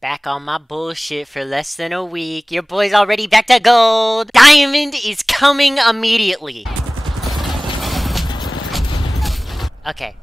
Back on my bullshit for less than a week. Your boy's already back to gold. Diamond is coming immediately. Okay.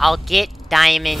I'll get diamond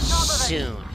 soon.